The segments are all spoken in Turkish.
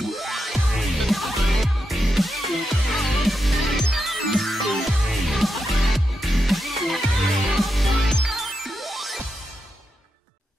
Yeah.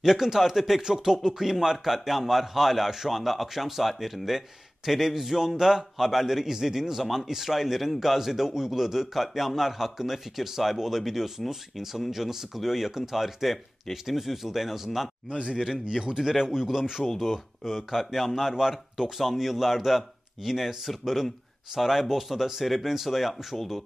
Yakın tarihte pek çok toplu kıyım var, katliam var. Hala şu anda akşam saatlerinde televizyonda haberleri izlediğiniz zaman İsraillerin Gazze'de uyguladığı katliamlar hakkında fikir sahibi olabiliyorsunuz. İnsanın canı sıkılıyor yakın tarihte geçtiğimiz yüzyılda en azından Nazilerin Yahudilere uygulamış olduğu e, katliamlar var. 90'lı yıllarda yine Sırpların Saraybosna'da, Srebrenica'da yapmış olduğu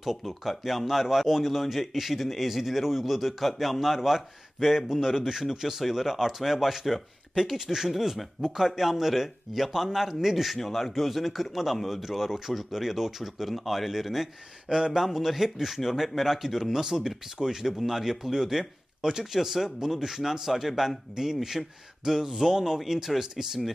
toplu katliamlar var. 10 yıl önce IŞİD'in Ezidilere uyguladığı katliamlar var ve bunları düşündükçe sayıları artmaya başlıyor. Peki hiç düşündünüz mü? Bu katliamları yapanlar ne düşünüyorlar? Gözlerini kırpmadan mı öldürüyorlar o çocukları ya da o çocukların ailelerini? Ee, ben bunları hep düşünüyorum, hep merak ediyorum nasıl bir psikolojide bunlar yapılıyor diye. Açıkçası bunu düşünen sadece ben değilmişim. The Zone of Interest isimli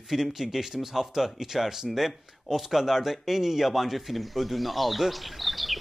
film ki geçtiğimiz hafta içerisinde Oscar'larda en iyi yabancı film ödülünü aldı.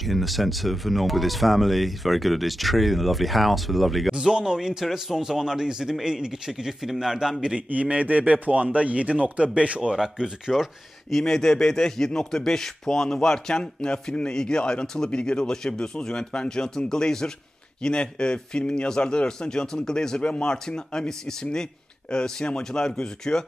In the sense of Norm with his family, he's very good at his tree, in a lovely house with a lovely The Zone of Interest son zamanlarda izlediğim en ilgi çekici filmlerden biri. IMDB puanda 7.5 olarak gözüküyor. IMDB'de 7.5 puanı varken e, filmle ilgili ayrıntılı bilgilere ulaşabiliyorsunuz. Yönetmen Jonathan Glazer Yine e, filmin yazarları arasında Jonathan Glazer ve Martin Amis isimli e, sinemacılar gözüküyor.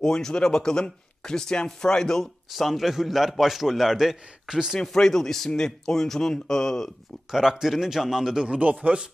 Oyunculara bakalım. Christian Friedel, Sandra Hüller başrollerde. Christian Friedel isimli oyuncunun e, karakterini canlandırdığı Rudolf Höss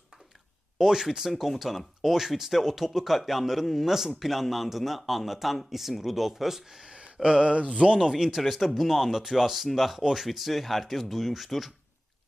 Auschwitz'in komutanı. Auschwitz'te o toplu katliamların nasıl planlandığını anlatan isim Rudolf Höss. E, Zone of Interest'te bunu anlatıyor aslında. Auschwitz'i herkes duymuştur.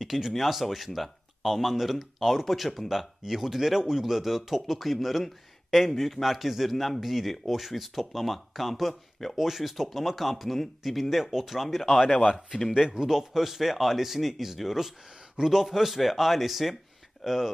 İkinci Dünya Savaşı'nda Almanların Avrupa çapında Yahudilere uyguladığı toplu kıyımların en büyük merkezlerinden biriydi Auschwitz toplama kampı ve Auschwitz toplama kampının dibinde oturan bir aile var. Filmde Rudolf Höss ve ailesini izliyoruz. Rudolf Höss ve ailesi e,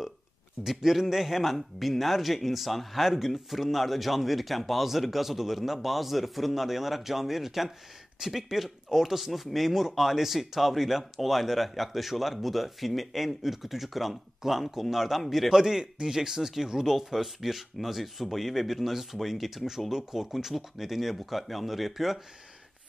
diplerinde hemen binlerce insan her gün fırınlarda can verirken bazıları gaz odalarında bazıları fırınlarda yanarak can verirken tipik bir orta sınıf memur ailesi tavrıyla olaylara yaklaşıyorlar. Bu da filmi en ürkütücü kıran, kılan konulardan biri. Hadi diyeceksiniz ki Rudolf Höss bir Nazi subayı ve bir Nazi subayın getirmiş olduğu korkunçluk nedeniyle bu katliamları yapıyor.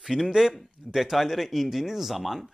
Filmde detaylara indiğiniz zaman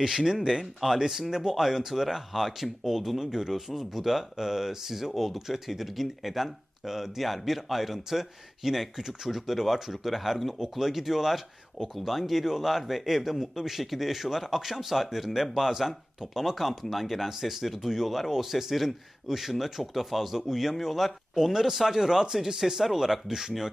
eşinin de ailesinin de bu ayrıntılara hakim olduğunu görüyorsunuz. Bu da e, sizi oldukça tedirgin eden ee, diğer bir ayrıntı yine küçük çocukları var. Çocukları her gün okula gidiyorlar. Okuldan geliyorlar ve evde mutlu bir şekilde yaşıyorlar. Akşam saatlerinde bazen toplama kampından gelen sesleri duyuyorlar ve o seslerin ışığında çok da fazla uyuyamıyorlar. Onları sadece rahatsız edici sesler olarak düşünüyor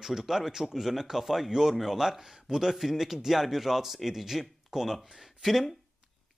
çocuklar ve çok üzerine kafa yormuyorlar. Bu da filmdeki diğer bir rahatsız edici konu. Film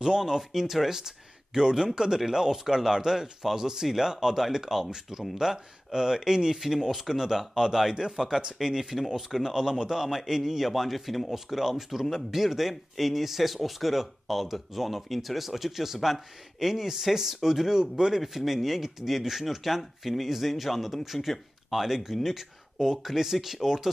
Zone of Interest gördüğüm kadarıyla Oscar'larda fazlasıyla adaylık almış durumda. Ee, en iyi film Oscar'ına da adaydı fakat en iyi film Oscar'ını alamadı ama en iyi yabancı film Oscar'ı almış durumda. Bir de en iyi ses Oscar'ı aldı Zone of Interest. Açıkçası ben en iyi ses ödülü böyle bir filme niye gitti diye düşünürken filmi izleyince anladım. Çünkü aile günlük o klasik orta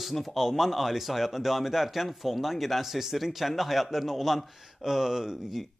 sınıf Alman ailesi hayatına devam ederken fondan gelen seslerin kendi hayatlarına olan e,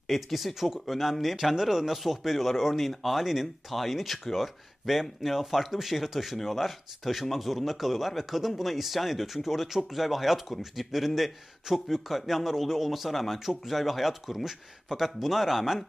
etkisi çok önemli. Kendi aralarında sohbet ediyorlar. Örneğin ailenin tayini çıkıyor ve e, farklı bir şehre taşınıyorlar. Taşınmak zorunda kalıyorlar ve kadın buna isyan ediyor. Çünkü orada çok güzel bir hayat kurmuş. Diplerinde çok büyük katliamlar oluyor olmasına rağmen çok güzel bir hayat kurmuş. Fakat buna rağmen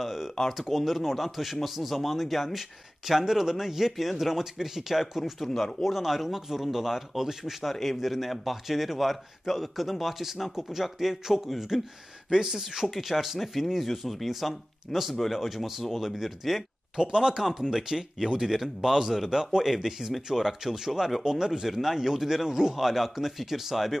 artık onların oradan taşınmasının zamanı gelmiş. Kendi aralarına yepyeni dramatik bir hikaye kurmuş durumlar. Oradan ayrılmak zorundalar. Alışmışlar evlerine, bahçeleri var ve kadın bahçesinden kopacak diye çok üzgün. Ve siz şok içerisinde filmi izliyorsunuz bir insan nasıl böyle acımasız olabilir diye. Toplama kampındaki Yahudilerin bazıları da o evde hizmetçi olarak çalışıyorlar ve onlar üzerinden Yahudilerin ruh hali hakkında fikir sahibi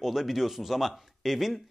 olabiliyorsunuz. Ama evin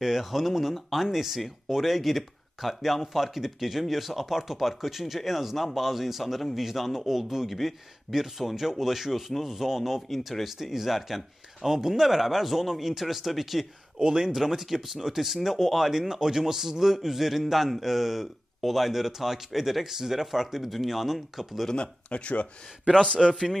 e, hanımının annesi oraya gelip katliamı fark edip gecenin yarısı apar topar kaçınca en azından bazı insanların vicdanlı olduğu gibi bir sonuca ulaşıyorsunuz Zone of Interest'i izlerken. Ama bununla beraber Zone of Interest tabii ki olayın dramatik yapısının ötesinde o ailenin acımasızlığı üzerinden e, olayları takip ederek sizlere farklı bir dünyanın kapılarını açıyor. Biraz e, filmin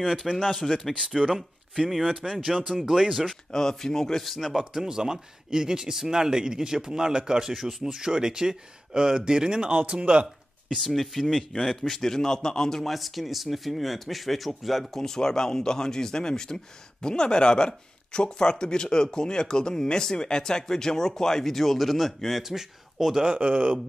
yönetmeninden söz etmek istiyorum. Filmin yönetmeni Jonathan Glazer. E, filmografisine baktığımız zaman ilginç isimlerle, ilginç yapımlarla karşılaşıyorsunuz. Şöyle ki e, Derinin Altında isimli filmi yönetmiş. Derinin altına Under My Skin isimli filmi yönetmiş ve çok güzel bir konusu var. Ben onu daha önce izlememiştim. Bununla beraber çok farklı bir e, konu yakaladım. Massive Attack ve Jamiroquai videolarını yönetmiş. O da e,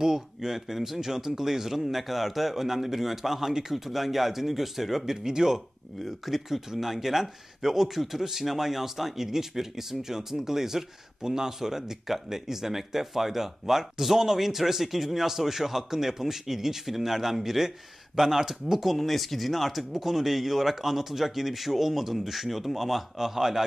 bu yönetmenimizin Jonathan Glazer'ın ne kadar da önemli bir yönetmen, hangi kültürden geldiğini gösteriyor. Bir video e, klip kültüründen gelen ve o kültürü sinema yansıtan ilginç bir isim Jonathan Glazer. Bundan sonra dikkatle izlemekte fayda var. The Zone of Interest 2. Dünya Savaşı hakkında yapılmış ilginç filmlerden biri. Ben artık bu konunun eskidiğini, artık bu konuyla ilgili olarak anlatılacak yeni bir şey olmadığını düşünüyordum ama e, hala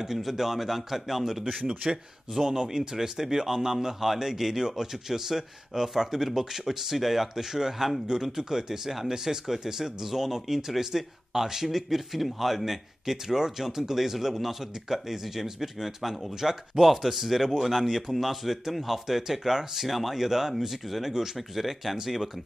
günümüzde devam eden katliamları düşündükçe Zone of Interest'te bir anlamlı hale geliyor açıkçası açıkçası e, farklı bir bakış açısıyla yaklaşıyor. Hem görüntü kalitesi hem de ses kalitesi The Zone of Interest'i arşivlik bir film haline getiriyor. Jonathan Glazer da bundan sonra dikkatle izleyeceğimiz bir yönetmen olacak. Bu hafta sizlere bu önemli yapımdan söz ettim. Haftaya tekrar sinema ya da müzik üzerine görüşmek üzere. Kendinize iyi bakın.